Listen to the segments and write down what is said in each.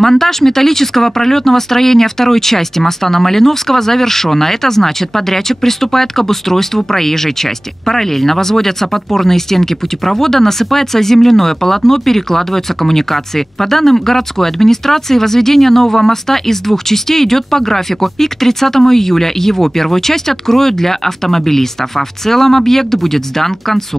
Монтаж металлического пролетного строения второй части моста на Малиновского завершен, а это значит, подрядчик приступает к обустройству проезжей части. Параллельно возводятся подпорные стенки путепровода, насыпается земляное полотно, перекладываются коммуникации. По данным городской администрации, возведение нового моста из двух частей идет по графику, и к 30 июля его первую часть откроют для автомобилистов, а в целом объект будет сдан к концу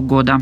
года.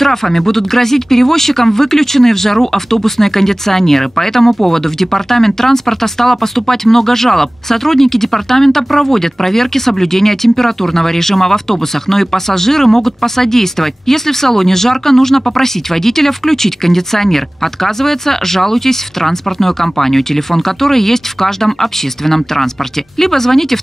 Штрафами будут грозить перевозчикам выключенные в жару автобусные кондиционеры. По этому поводу в Департамент транспорта стало поступать много жалоб. Сотрудники департамента проводят проверки соблюдения температурного режима в автобусах, но и пассажиры могут посодействовать. Если в салоне жарко, нужно попросить водителя включить кондиционер. Отказывается, жалуйтесь в транспортную компанию, телефон которой есть в каждом общественном транспорте. Либо звоните в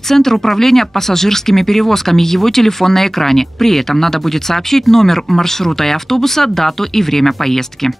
Центр управления пассажирскими перевозками, его телефон на экране. При этом надо будет сообщить номер маршрута и автобуса автобуса, дату и время поездки.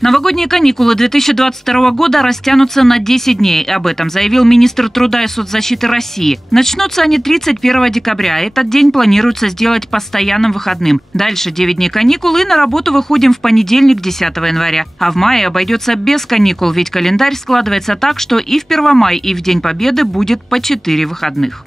Новогодние каникулы 2022 года растянутся на 10 дней. Об этом заявил министр труда и соцзащиты России. Начнутся они 31 декабря. Этот день планируется сделать постоянным выходным. Дальше 9 дней каникул и на работу выходим в понедельник 10 января. А в мае обойдется без каникул, ведь календарь складывается так, что и в Первомай, и в День Победы будет по 4 выходных.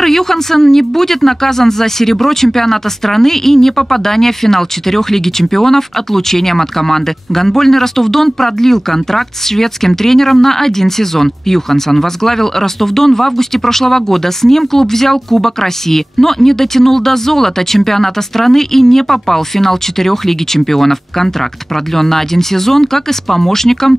Пер Юхансен не будет наказан за серебро чемпионата страны и не попадание в финал четырех Лиги чемпионов отлучением от команды. Гонбольный Ростов-Дон продлил контракт с шведским тренером на один сезон. Юхансон возглавил Ростов-Дон в августе прошлого года. С ним клуб взял Кубок России, но не дотянул до золота чемпионата страны и не попал в финал четырех Лиги чемпионов. Контракт продлен на один сезон, как и с помощником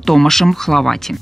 Томашем Хловати.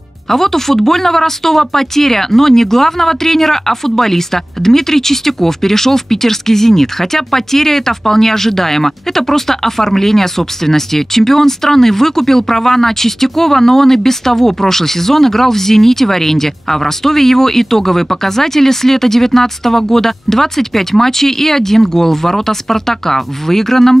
А вот у футбольного Ростова потеря, но не главного тренера, а футболиста. Дмитрий Чистяков перешел в питерский «Зенит», хотя потеря это вполне ожидаемо. Это просто оформление собственности. Чемпион страны выкупил права на Чистякова, но он и без того прошлый сезон играл в «Зените» в аренде. А в Ростове его итоговые показатели с лета 2019 года – 25 матчей и один гол в ворота «Спартака» в выигранном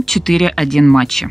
4-1 матче.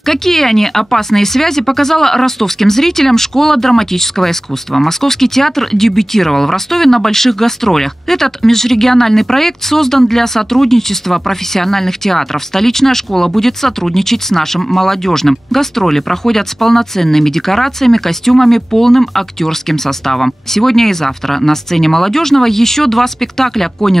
Какие они опасные связи показала ростовским зрителям школа драматического искусства. Московский театр дебютировал в Ростове на больших гастролях. Этот межрегиональный проект создан для сотрудничества профессиональных театров. Столичная школа будет сотрудничать с нашим молодежным. Гастроли проходят с полноценными декорациями, костюмами, полным актерским составом. Сегодня и завтра на сцене молодежного еще два спектакля «Кони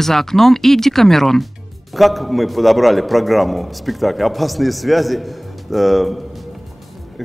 за окном» и «Декамерон». Как мы подобрали программу спектакля «Опасные связи»? Э,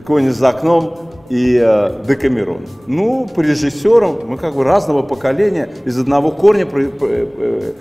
«Кони за окном» и э, «Декамерон». Ну, по режиссерам мы как бы разного поколения из одного корня про, про, э,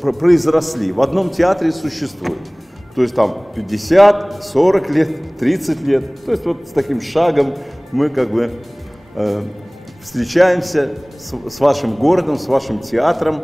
про, произросли. В одном театре существует. То есть там 50, 40 лет, 30 лет. То есть вот с таким шагом мы как бы э, встречаемся с, с вашим городом, с вашим театром.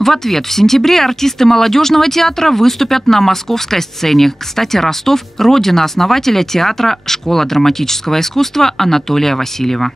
В ответ в сентябре артисты молодежного театра выступят на московской сцене. Кстати, Ростов – родина основателя театра «Школа драматического искусства» Анатолия Васильева.